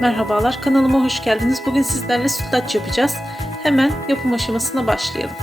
Merhabalar kanalıma hoş geldiniz. Bugün sizlerle sütlaç yapacağız. Hemen yapım aşamasına başlayalım.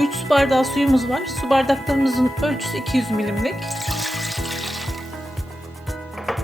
3 su bardağı suyumuz var. Su bardaklarımızın ölçüsü 200 milimlik.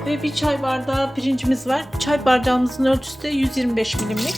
Ve bir çay bardağı pirincimiz var. Çay bardağımızın ölçüsü de 125 milimlik.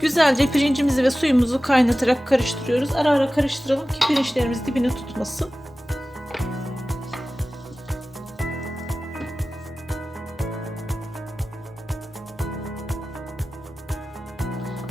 Güzelce pirincimizi ve suyumuzu kaynatarak karıştırıyoruz. Ara ara karıştıralım ki pirinçlerimiz dibine tutmasın.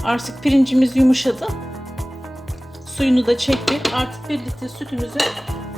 Artık pirincimiz yumuşadı. Suyunu da çekti. Artık bir litre sütümüzü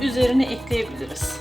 üzerine ekleyebiliriz.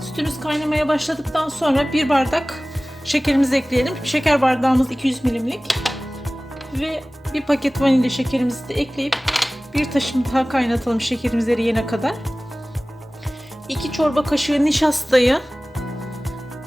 Sütümüz kaynamaya başladıktan sonra bir bardak şekerimizi ekleyelim. Şeker bardağımız 200 milimlik. Ve bir paket vanilya şekerimizi de ekleyip bir taşım daha kaynatalım şekerimiz eriyene kadar. 2 çorba kaşığı nişastayı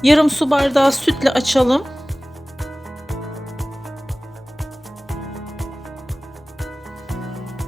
yarım su bardağı sütle açalım.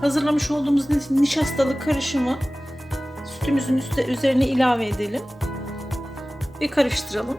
Hazırlamış olduğumuz nişastalı karışımı sütümüzün üstte üzerine ilave edelim ve karıştıralım.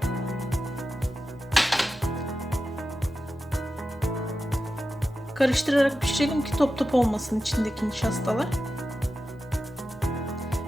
Karıştırarak pişirelim ki top top olmasın içindeki nişastalar.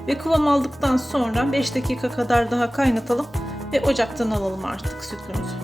Ve kıvam aldıktan sonra 5 dakika kadar daha kaynatalım ve ocaktan alalım artık sütlümüzü.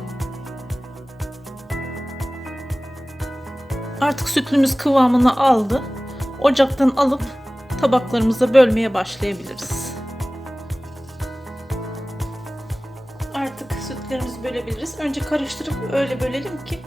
Artık sütlümüz kıvamını aldı. Ocaktan alıp tabaklarımıza bölmeye başlayabiliriz. Artık sütlerimizi bölebiliriz. Önce karıştırıp öyle bölelim ki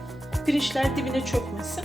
pirinçler dibine çökmesin.